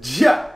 Jah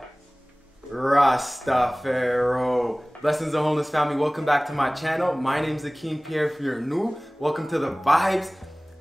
Rastafari. Blessings of Wholeness family, welcome back to my channel. My name is Akeem Pierre if you're new. Welcome to the vibes.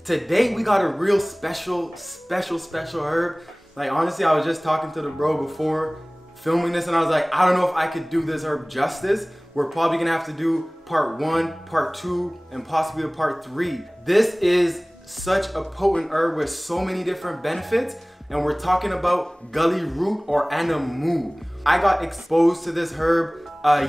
Today we got a real special, special, special herb. Like honestly, I was just talking to the bro before filming this and I was like, I don't know if I could do this herb justice. We're probably gonna have to do part one, part two, and possibly a part three. This is such a potent herb with so many different benefits and we're talking about gully root or anamu. I got exposed to this herb a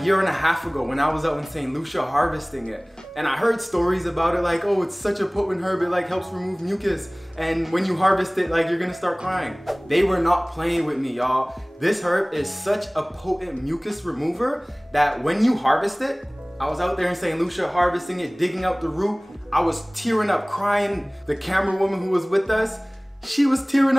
year and a half ago when I was out in St. Lucia harvesting it. And I heard stories about it like, oh, it's such a potent herb, it like helps remove mucus. And when you harvest it, like you're gonna start crying. They were not playing with me, y'all. This herb is such a potent mucus remover that when you harvest it, I was out there in St. Lucia harvesting it, digging out the root. I was tearing up, crying. The camera woman who was with us, she was tearing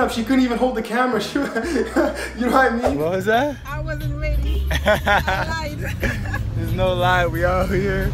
up. She couldn't even hold the camera. She, you know what I mean? What was that? I wasn't ready. There's no lie. We out here.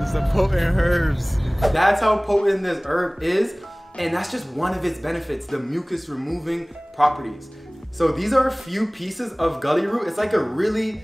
It's some potent herbs. That's how potent this herb is. And that's just one of its benefits, the mucus removing properties. So these are a few pieces of gully root. It's like a really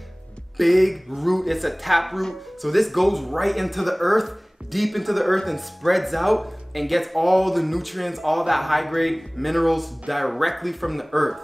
big root. It's a tap root. So this goes right into the earth, deep into the earth and spreads out and gets all the nutrients, all that high grade minerals directly from the earth.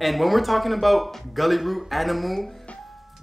And when we're talking about gully root anamu,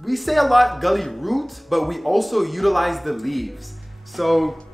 we say a lot gully root, but we also utilize the leaves. So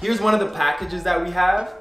here's one of the packages that we have.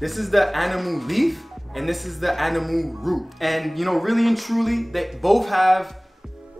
This is the anamu leaf and this is the anamu root. And you know, really and truly, they both have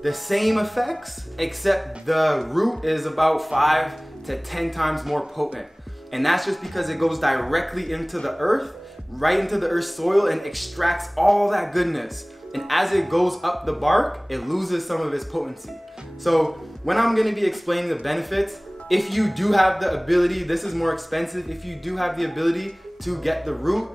the same effects, except the root is about five to 10 times more potent. And that's just because it goes directly into the earth, right into the earth's soil and extracts all that goodness. And as it goes up the bark, it loses some of its potency. So when I'm gonna be explaining the benefits, if you do have the ability, this is more expensive, if you do have the ability to get the root,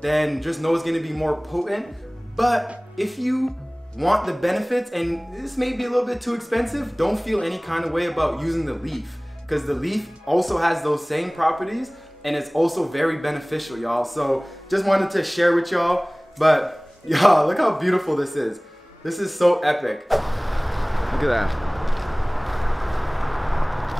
then just know it's gonna be more potent. But if you want the benefits and this may be a little bit too expensive, don't feel any kind of way about using the leaf because the leaf also has those same properties and it's also very beneficial, y'all. So just wanted to share with y'all. But y'all, look how beautiful this is. This is so epic. Look at that.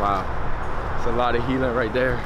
Wow. It's a lot of healing right there.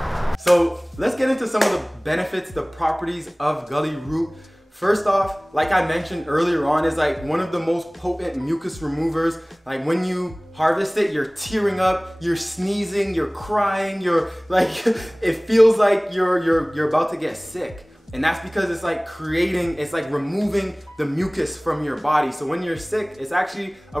So let's get into some of the benefits, the properties of gully root. First off, like I mentioned earlier on, is like one of the most potent mucus removers. Like when you harvest it, you're tearing up, you're sneezing, you're crying, you're like, it feels like you're, you're, you're about to get sick. And that's because it's like creating, it's like removing the mucus from your body. So when you're sick, it's actually a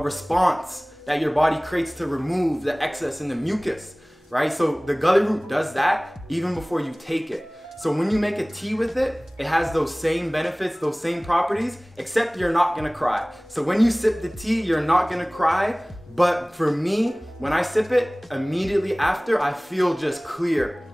response that your body creates to remove the excess in the mucus, right? So the gully root does that even before you take it. So when you make a tea with it, it has those same benefits, those same properties, except you're not gonna cry. So when you sip the tea, you're not gonna cry. But for me, when I sip it, immediately after, I feel just clear.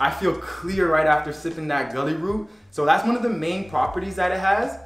I feel clear right after sipping that gully root. So that's one of the main properties that it has.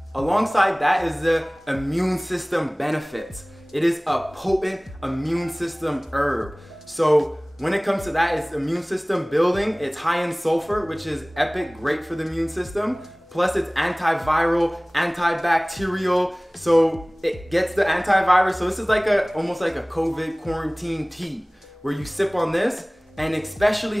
Alongside that is the immune system benefits. It is a potent immune system herb. So when it comes to that, it's immune system building. It's high in sulfur, which is epic, great for the immune system. Plus it's antiviral, antibacterial, so it gets the antivirus. So this is like a, almost like a COVID quarantine tea where you sip on this and especially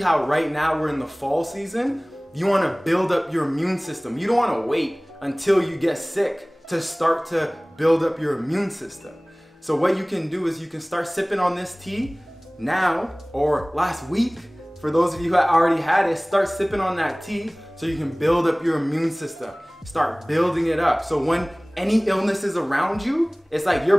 how right now we're in the fall season, you wanna build up your immune system. You don't wanna wait until you get sick to start to build up your immune system. So what you can do is you can start sipping on this tea now or last week, for those of you who already had it, start sipping on that tea so you can build up your immune system. Start building it up. So when any illness is around you, it's like your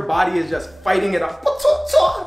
body is just fighting it off.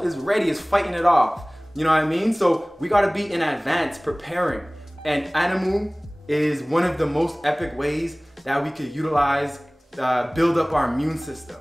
It's ready, it's fighting it off. You know what I mean? So we gotta be in advance preparing. And Anamu is one of the most epic ways that we could utilize, uh, build up our immune system.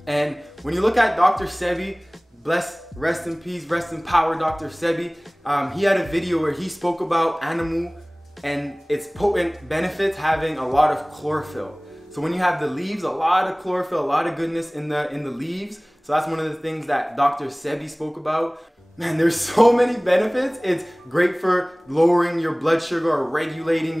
And when you look at Dr. Sebi, bless, rest in peace, rest in power, Dr. Sebi. Um, he had a video where he spoke about anamu and its potent benefits having a lot of chlorophyll. So when you have the leaves, a lot of chlorophyll, a lot of goodness in the in the leaves. So that's one of the things that Dr. Sebi spoke about. Man, there's so many benefits. It's great for lowering your blood sugar or regulating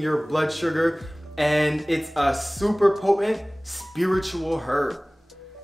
your blood sugar. and it's a super potent spiritual herb.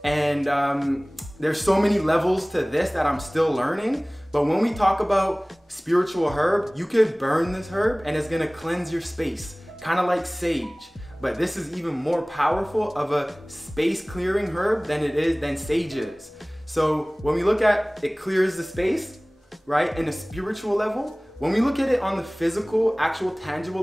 And um, there's so many levels to this that I'm still learning. But when we talk about spiritual herb, you could burn this herb and it's gonna cleanse your space, kind of like sage. But this is even more powerful of a space clearing herb than it is than sage is. So when we look at it clears the space, right, in a spiritual level, when we look at it on the physical, actual tangible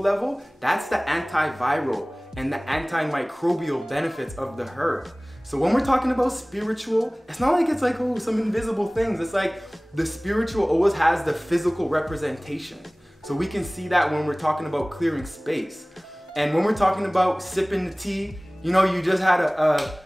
level, that's the antiviral and the antimicrobial benefits of the herb. So when we're talking about spiritual, it's not like it's like, oh, some invisible things. It's like the spiritual always has the physical representation. So we can see that when we're talking about clearing space. And when we're talking about sipping the tea, you know, you just had a,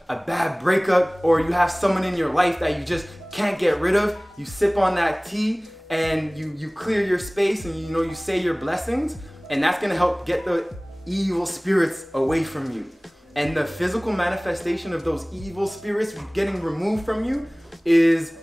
a, a bad breakup or you have someone in your life that you just can't get rid of. You sip on that tea and you, you clear your space and you know, you say your blessings and that's gonna help get the evil spirits away from you. And the physical manifestation of those evil spirits getting removed from you is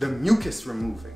the mucus removing.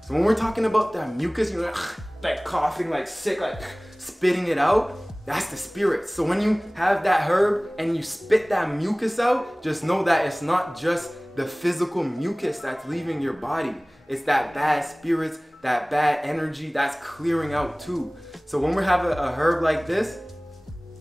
So when we're talking about that mucus, you're like, like coughing, like sick, like spitting it out, that's the spirit. So when you have that herb and you spit that mucus out, just know that it's not just the physical mucus that's leaving your body. It's that bad spirits, that bad energy that's clearing out too. So when we have a, a herb like this,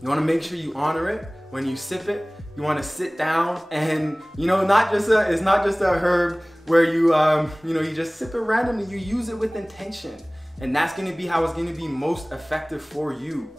you wanna make sure you honor it. When you sip it, you wanna sit down and, you know, not just a, it's not just a herb where you, um, you know, you just sip it randomly, you use it with intention. And that's gonna be how it's gonna be most effective for you.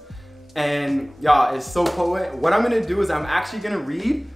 And y'all, it's so poet. What I'm gonna do is I'm actually gonna read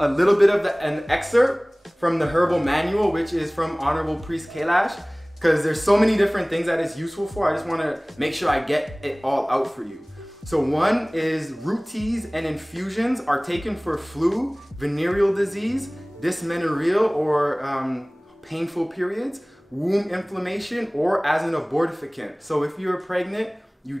a little bit of the, an excerpt from the herbal manual, which is from Honorable Priest Kailash, because there's so many different things that it's useful for. I just wanna make sure I get it all out for you. So one is root teas and infusions are taken for flu, venereal disease, dysmenorrhea or um, painful periods, womb inflammation, or as an abortifacient. So if you're pregnant, you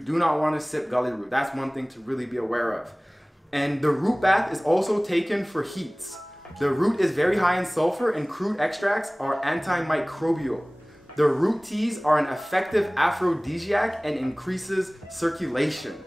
do not want to sip gully root. That's one thing to really be aware of. And the root bath is also taken for heats. The root is very high in sulfur and crude extracts are antimicrobial. The root teas are an effective aphrodisiac and increases circulation.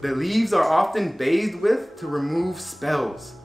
The leaves are often bathed with to remove spells.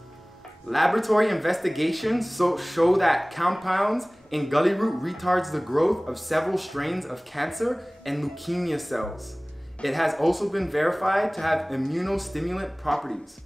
Laboratory investigations so show that compounds in gully root retards the growth of several strains of cancer and leukemia cells. It has also been verified to have immunostimulant properties.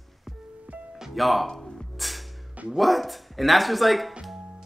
Y'all, what? And that's just like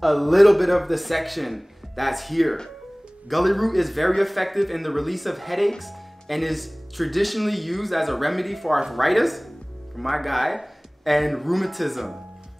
a little bit of the section that's here. Gully root is very effective in the release of headaches and is traditionally used as a remedy for arthritis, for my guy, and rheumatism,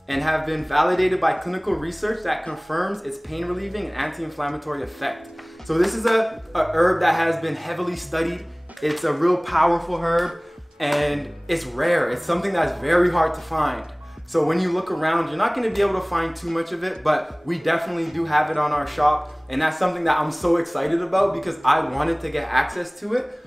and have been validated by clinical research that confirms its pain relieving and anti-inflammatory effect. So this is a, a herb that has been heavily studied. It's a real powerful herb and it's rare. It's something that's very hard to find. So when you look around, you're not gonna be able to find too much of it, but we definitely do have it on our shop. And that's something that I'm so excited about because I wanted to get access to it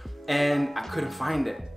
and I couldn't find it.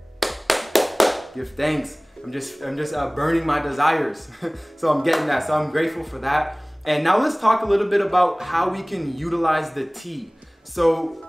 Give thanks. I'm just, I'm just uh, burning my desires. so I'm getting that, so I'm grateful for that. And now let's talk a little bit about how we can utilize the tea. So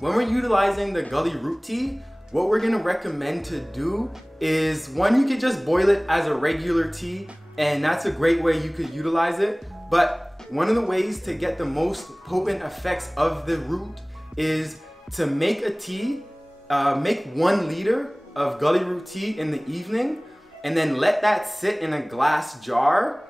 when we're utilizing the gully root tea, what we're gonna recommend to do is one, you could just boil it as a regular tea, and that's a great way you could utilize it. But one of the ways to get the most potent effects of the root is to make a tea uh, make one liter of gully root tea in the evening and then let that sit in a glass jar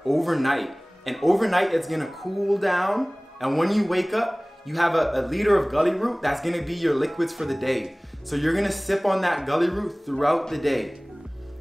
overnight. And overnight it's gonna cool down and when you wake up, you have a, a liter of gully root that's gonna be your liquids for the day. So you're gonna sip on that gully root throughout the day.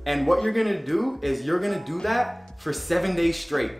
And what you're gonna do is you're gonna do that for seven days straight.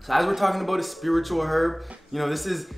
So as we're talking about a spiritual herb, you know, this is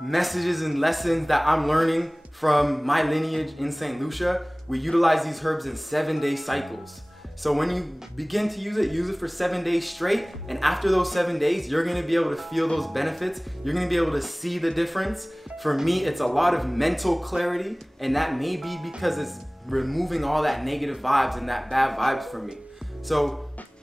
messages and lessons that I'm learning from my lineage in St. Lucia, we utilize these herbs in seven day cycles. So when you begin to use it, use it for seven days straight. And after those seven days, you're gonna be able to feel those benefits. You're gonna be able to see the difference. For me, it's a lot of mental clarity. And that may be because it's removing all that negative vibes and that bad vibes from me. So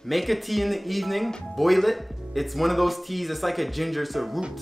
make a tea in the evening, boil it. It's one of those teas, it's like a ginger, it's a root.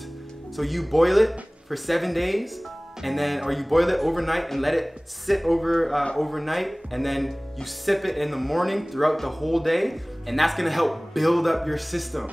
So you boil it for seven days, and then or you boil it overnight and let it sit over uh, overnight and then you sip it in the morning throughout the whole day and that's gonna help build up your system.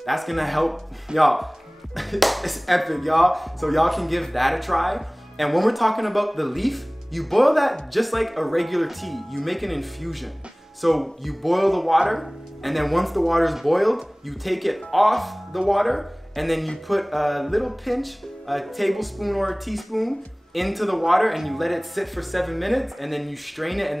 That's gonna help y'all. It's epic y'all. So y'all can give that a try. And when we're talking about the leaf you boil that just like a regular tea. You make an infusion. So you boil the water and then once the water is boiled you take it off the water and then you put a little pinch a tablespoon or a teaspoon into the water and you let it sit for seven minutes and then you strain it and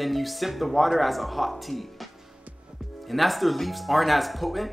then you sip the water as a hot tea. And that's the leaves aren't as potent.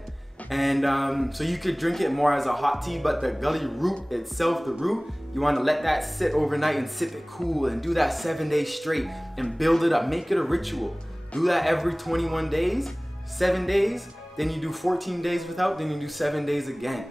And um, so you could drink it more as a hot tea, but the gully root itself, the root, you wanna let that sit overnight and sip it cool and do that seven days straight and build it up, make it a ritual. Do that every 21 days, seven days, then you do 14 days without, then you do seven days again.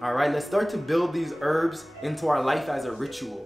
All right, let's start to build these herbs into our life as a ritual.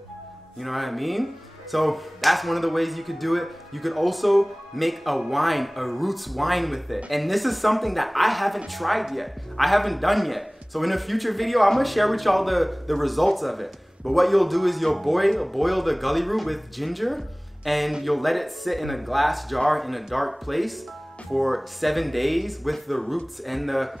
You know what I mean? So that's one of the ways you could do it. You could also make a wine, a roots wine with it. And this is something that I haven't tried yet. I haven't done yet. So in a future video, I'm gonna share with y'all the, the results of it. But what you'll do is you'll boil, boil the gully root with ginger and you'll let it sit in a glass jar in a dark place for seven days with the roots and the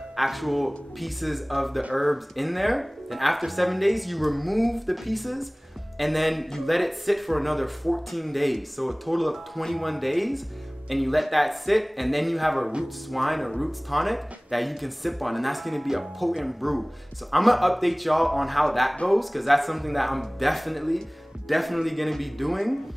actual pieces of the herbs in there. And after seven days, you remove the pieces and then you let it sit for another 14 days. So a total of 21 days and you let that sit and then you have a roots wine or roots tonic that you can sip on and that's gonna be a potent brew. So I'm gonna update y'all on how that goes because that's something that I'm definitely, definitely gonna be doing.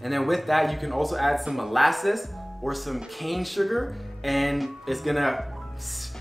And then with that, you can also add some molasses or some cane sugar and it's gonna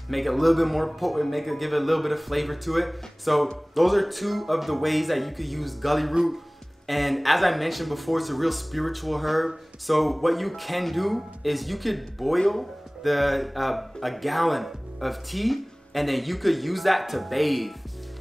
make it a little bit more potent, make it give it a little bit of flavor to it. So those are two of the ways that you could use gully root. And as I mentioned before, it's a real spiritual herb. So what you can do is you could boil the uh, a gallon of tea and then you could use that to bathe.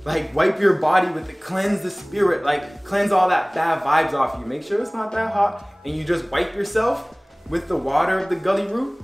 Like wipe your body with it, cleanse the spirit, like cleanse all that bad vibes off you. Make sure it's not that hot and you just wipe yourself with the water of the gully root.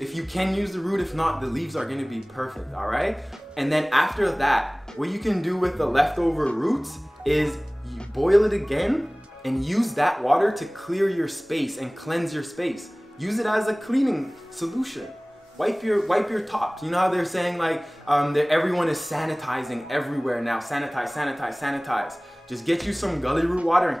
If you can use the root, if not, the leaves are gonna be perfect, all right? And then after that, what you can do with the leftover roots is you boil it again and use that water to clear your space and cleanse your space. Use it as a cleaning solution. Wipe your wipe your tops. You know how they're saying like um, that everyone is sanitizing everywhere now. Sanitize, sanitize, sanitize. Just get you some gully root water and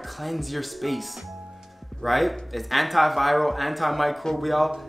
cleanse your space right? It's antiviral, antimicrobial,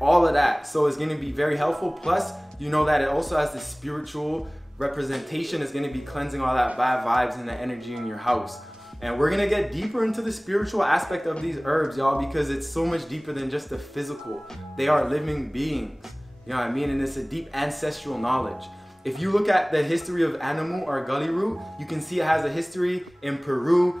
all of that. So it's gonna be very helpful. Plus, you know that it also has the spiritual representation. It's gonna be cleansing all that bad vibes and the energy in your house. And we're gonna get deeper into the spiritual aspect of these herbs, y'all, because it's so much deeper than just the physical. They are living beings. You know what I mean? And it's a deep ancestral knowledge. If you look at the history of anamu or gully root, you can see it has a history in Peru,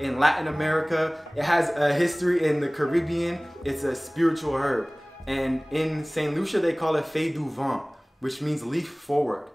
in Latin America. It has a history in the Caribbean. It's a spiritual herb. And in St. Lucia, they call it feuille du vent, which means leaf forward.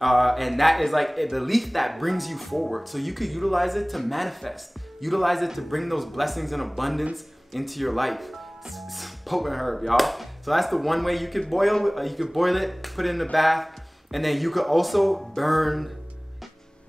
Uh, and that is like the leaf that brings you forward. So you could utilize it to manifest, utilize it to bring those blessings and abundance into your life. It's, it's potent herb, y'all. So that's the one way you could boil. Uh, you could boil it, put it in the bath, and then you could also burn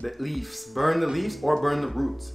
the leaves, burn the leaves or burn the roots.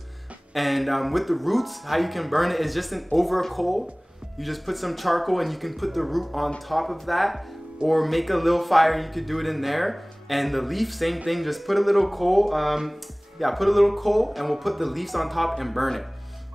And um, with the roots, how you can burn it is just an over coal. You just put some charcoal and you can put the root on top of that or make a little fire you could do it in there. And the leaf, same thing, just put a little coal, um, yeah, put a little coal and we'll put the leaves on top and burn it.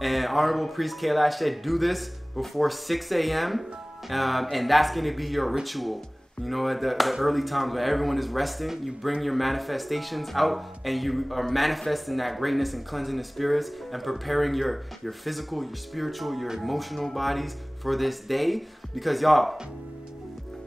And Honorable Priest Kailash said, do this before 6 a.m. Um, and that's gonna be your ritual. You know, at the, the, early times where everyone is resting, you bring your manifestations out and you are manifesting that greatness and cleansing the spirits and preparing your, your physical, your spiritual, your emotional bodies for this day. Because y'all,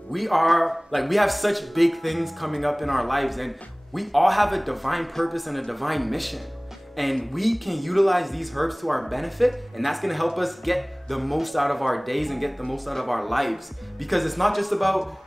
we are, like, we have such big things coming up in our lives and we all have a divine purpose and a divine mission. And we can utilize these herbs to our benefit, and that's gonna help us get the most out of our days and get the most out of our lives. Because it's not just about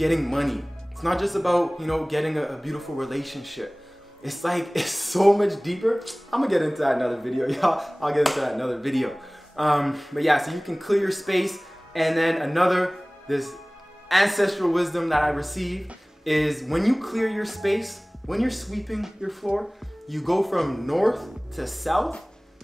getting money. It's not just about, you know, getting a, a beautiful relationship. It's like, it's so much deeper. I'm gonna get into that another video, y'all. I'll get into that another video. Um, but yeah, so you can clear your space. And then another, this ancestral wisdom that I received is when you clear your space, when you're sweeping your floor, you go from north to south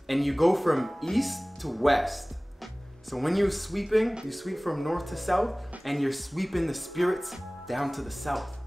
and you go from east to west. So when you're sweeping, you sweep from north to south and you're sweeping the spirits down to the south.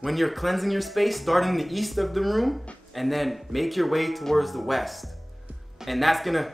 When you're cleansing your space, start in the east of the room and then make your way towards the west. And that's gonna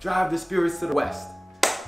drive the spirits to the west.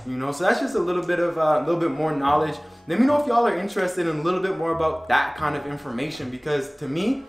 You know, so that's just a little bit of uh, a little bit more knowledge. Let me know if y'all are interested in a little bit more about that kind of information because to me,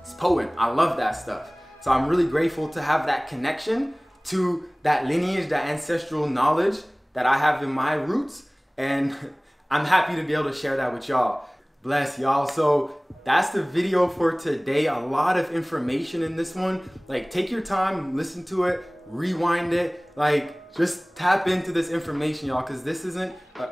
it's potent. I love that stuff. So I'm really grateful to have that connection to that lineage, that ancestral knowledge that I have in my roots. And I'm happy to be able to share that with y'all. Bless y'all. So that's the video for today. A lot of information in this one. Like take your time, listen to it, rewind it. Like just tap into this information, y'all, because this isn't a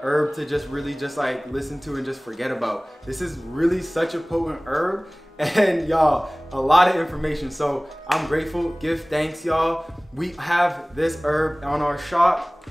herb to just really just like listen to and just forget about. This is really such a potent herb and y'all a lot of information. So i'm grateful. Give thanks y'all. We have this herb on our shop.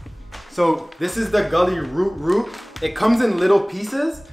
So this is the gully root root. It comes in little pieces.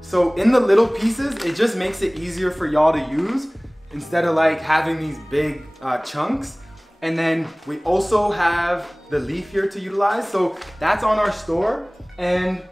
So in the little pieces it just makes it easier for y'all to use instead of like having these big uh, chunks. And then we also have the leaf here to utilize. So that's on our store. And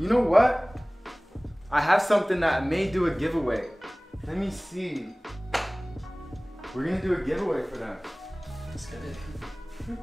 you know what? I have something that may do a giveaway let me see. We're gonna do a giveaway for them. Let's get it.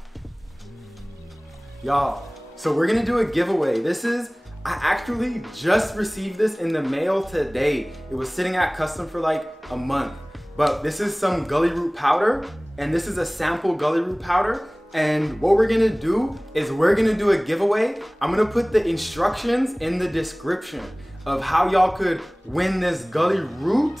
Y'all, so we're gonna do a giveaway. This is, I actually just received this in the mail today. It was sitting at custom for like a month. But this is some gully root powder, and this is a sample gully root powder. And what we're gonna do is we're gonna do a giveaway. I'm gonna put the instructions in the description of how y'all could win this gully root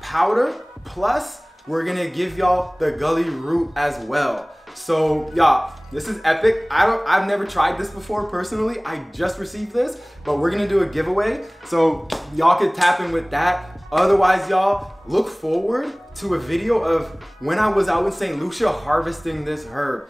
powder. Plus, we're gonna give y'all the gully root as well. So y'all, this is epic. I don't, I've never tried this before personally. I just received this, but we're gonna do a giveaway. So y'all could tap in with that. Otherwise, y'all, look forward to a video of when I was out in St. Lucia harvesting this herb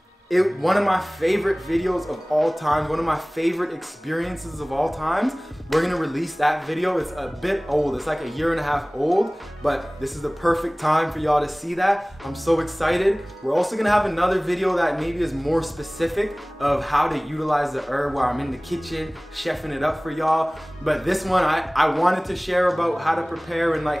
it one of my favorite videos of all time, one of my favorite experiences of all times. We're gonna release that video. It's a bit old, it's like a year and a half old, but this is the perfect time for y'all to see that. I'm so excited. We're also gonna have another video that maybe is more specific of how to utilize the herb while I'm in the kitchen, chefing it up for y'all. But this one, I, I wanted to share about how to prepare and like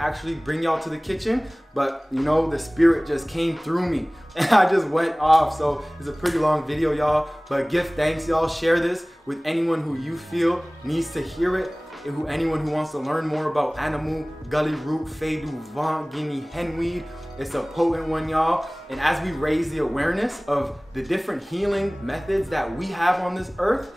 actually bring y'all to the kitchen, but you know, the spirit just came through me and I just went off. So it's a pretty long video, y'all. But give thanks, y'all. Share this with anyone who you feel needs to hear it. And who anyone who wants to learn more about Anamu, Gully Root, Feuille du Vent, Guinea Hen Weed. It's a potent one, y'all. And as we raise the awareness of the different healing methods that we have on this earth,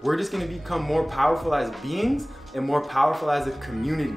we're just gonna become more powerful as beings and more powerful as a community.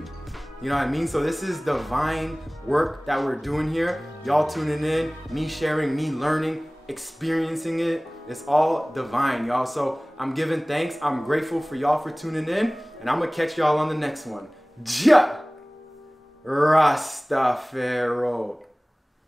You know what I mean? So this is divine work that we're doing here. Y'all tuning in, me sharing, me learning, experiencing it. It's all divine, y'all. So I'm giving thanks. I'm grateful for y'all for tuning in. And I'm to catch y'all on the next one. Jah! Rastafari.